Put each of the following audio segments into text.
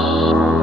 Música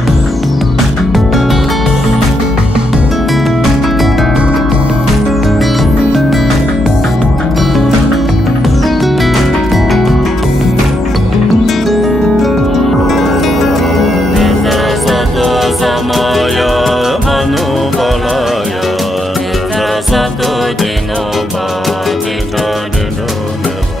Ramaya Manubalaya Nirdasato Dinoba Nirda Dino Meva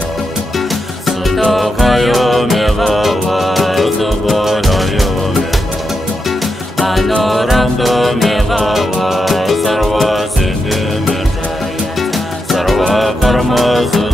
Suto Kayo Meva Vasubhanayo Meva Anoramdo Meva Sarva Siddhi Meva Sarva Karma Sutra